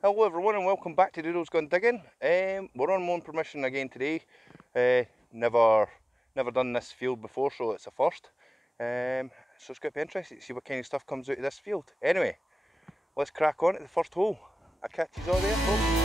Hello everyone and welcome back to Doodles Gone Digging. Um, we're on my permission again today. Uh, never never done this field before so it's a first. Um, so it's going to be interesting to see what kind of stuff comes out of this field. Anyway, let's crack on at the first hole. I catch you all there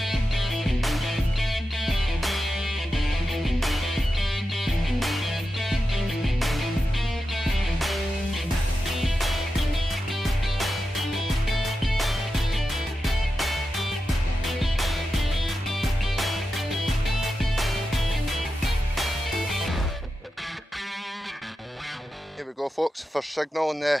folks. go folks, first signal in the,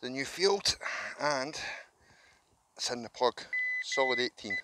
the new field and it's in the plug, solid 18.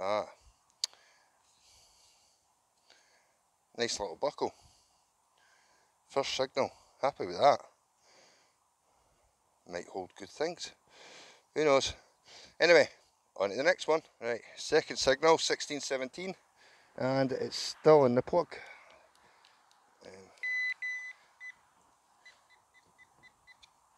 Ah, nice little buckle. First signal, happy with that. Might hold good things. Who knows? Anyway, on to the next one. Right, second signal, 1617, and it's still in the plug. Um,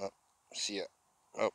oh, see it. Oh.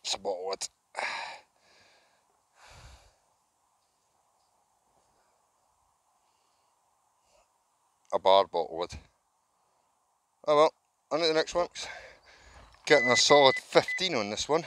It's a bottle wood. A bar bottle would. Oh well, on to the next one. Getting a solid 15 on this one.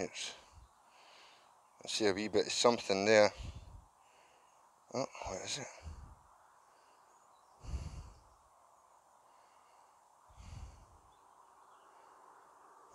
Here's. I see a wee bit of something there. Oh, what is it?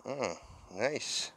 Oh, nice.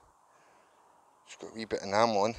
It's got a wee bit of enamel on.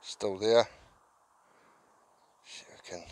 Still there. See if I can.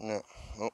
No, oh.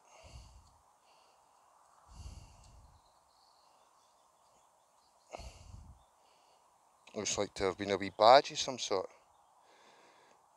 Looks like to have been a wee badge of some sort.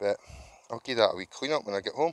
But I'll give that a wee clean up when I get home.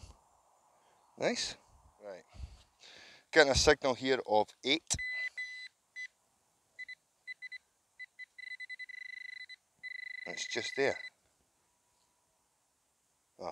Nice. Right. Getting a signal here of 8. It's just there. Oh.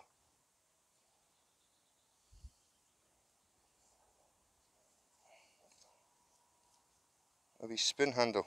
A wee spoon handle.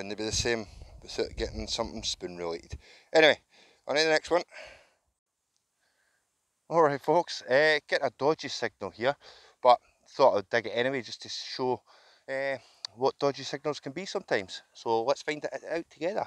Wouldn't be the same without getting something spoon related. Anyway, on to the next one. Alright folks, uh, getting a dodgy signal here, but thought I'd dig it anyway just to show uh, what dodgy signals can be sometimes. So let's find it out together.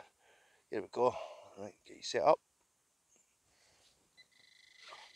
Here we go. Right, get you set up.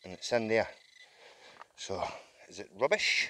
And it's in there. So, is it rubbish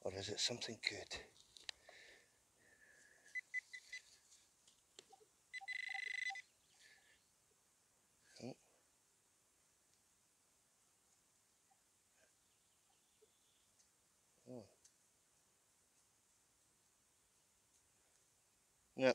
or is it something good? No,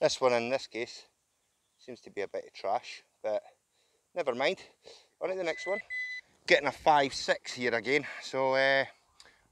this one in this case seems to be a bit of trash, but never mind. On to the next one. Getting a 5-6 here again, so uh,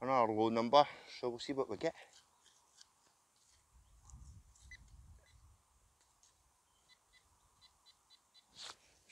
another low number, so we'll see what we get.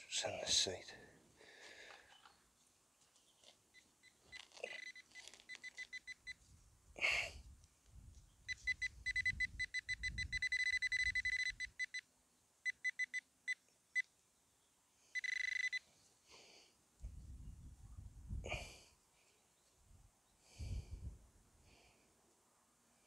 It's on side.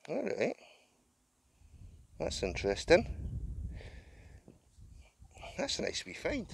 Alright. That's interesting. That's a nice wee find.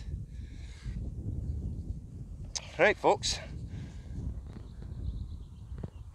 Right folks.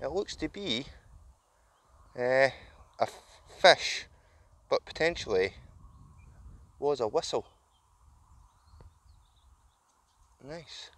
It looks to be uh, a fish, but potentially was a whistle. Nice.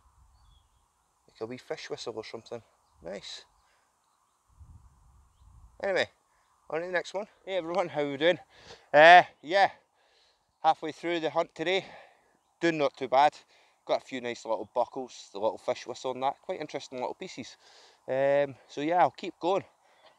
Like a wee fish whistle or something. Nice. Anyway, on to the next one. Hey everyone, how you doing? Uh, yeah, halfway through the hunt today. Doing not too bad. Got a few nice little buckles, the little fish whistle and that. Quite interesting little pieces. Um, so yeah, I'll keep going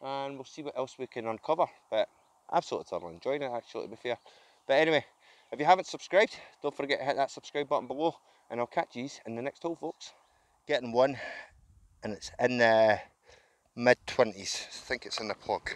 and we'll see what else we can uncover. But absolutely thoroughly enjoying it actually to be fair. But anyway, if you haven't subscribed, don't forget to hit that subscribe button below and I'll catch you in the next hole folks. Getting one and it's in the mid 20s. I think it's in the plug.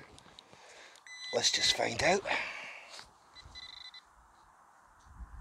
Let's just find out.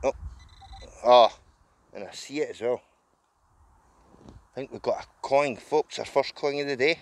Oh, oh, and I see it as well. I think we've got a coin, folks, our first coin of the day.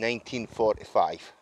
1945.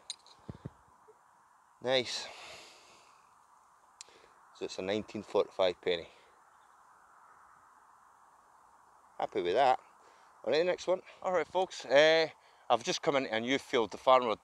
Nice. So it's a 1945 penny. Happy with that. On the next one. Alright folks, uh, I've just come into a new field. The farmer had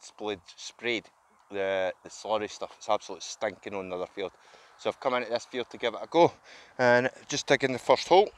sprayed the, the slurry stuff. It's absolutely stinking on the other field. So I've come into this field to give it a go. And just digging the first hole.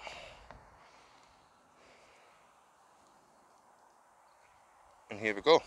And here we go.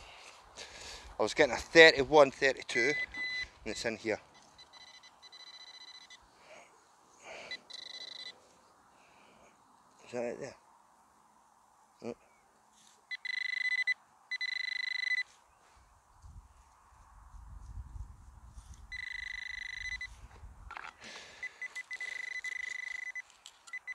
I was getting a 31, 32 and it's in here. Is that right there?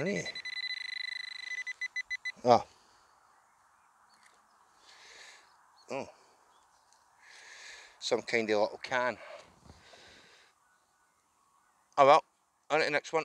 Alright. Ah. Oh. Some kind of little can. Oh well, on to the next one.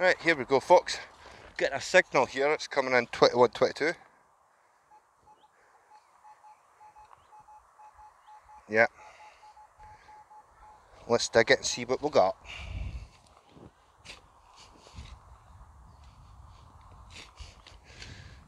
Right, here we go folks. Getting a signal here, it's coming in 21, 22. Yeah. Let's dig it and see what we got.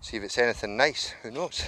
See if it's anything nice, who knows?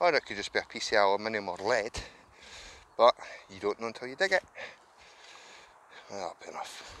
Or it could just be a piece of aluminium or lead, but you don't know until you dig it. Ah, That'll be enough.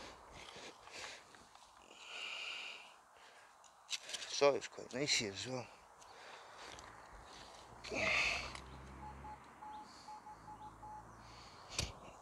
Soil's quite nice here as well.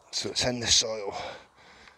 So it's in the soil,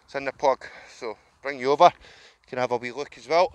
it's in the plug, so bring you over, you can have a wee look as well.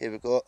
Here we go.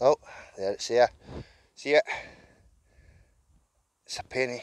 Oh, there it's there. See it? It's a penny.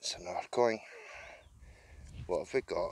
It's another coin. What have we got?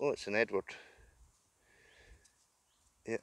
Oh, it's an Edward. Yeah.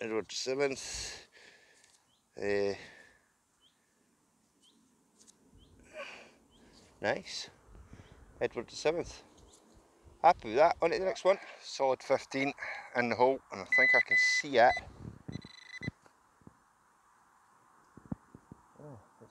Edward Seventh. Uh, nice. Edward the Seventh. Happy with that. On to the next one. Solid 15 in the hole, and I think I can see it.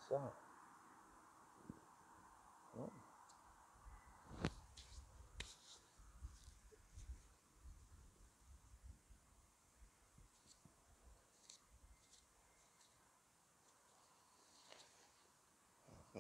Not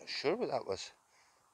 sure what that was.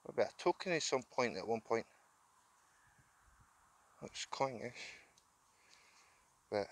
Maybe a token at some point at one point. Looks coinish, but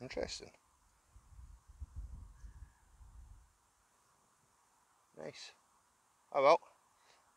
interesting. Nice. Oh well,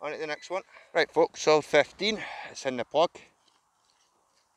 on to the next one. Right folks, so 15, it's in the plug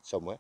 somewhere.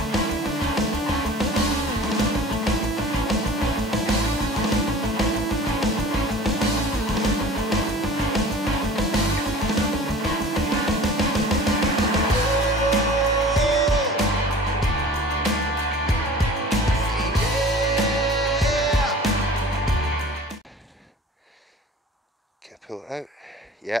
Yeah.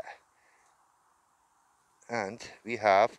And we have,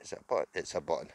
is a button? It's a button.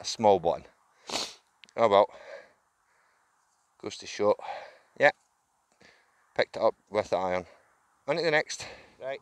A small button. Oh well. Goes to show. Yeah. Picked it up with the iron. On to the next. Right.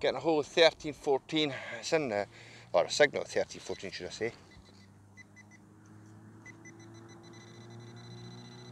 Getting a hole of 1314. It's in the, or a signal of 1314 should I say.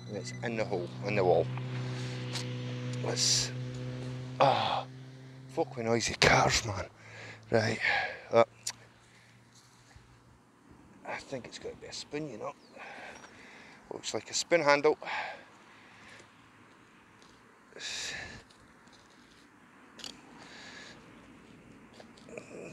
And it's in the hole, in the wall. Let's, ah, oh, fuck with noisy cars, man. Right, uh, I think it's got to be a spin, you know. Looks like a spin handle.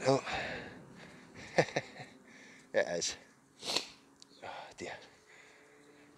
No. it is. Oh dear.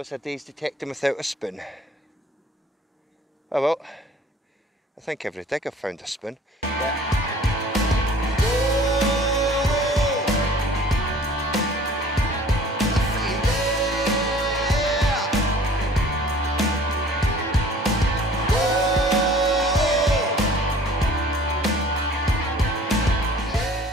What's a day's detecting without a spoon? Oh well, I think every dig I've found a spoon. Yeah.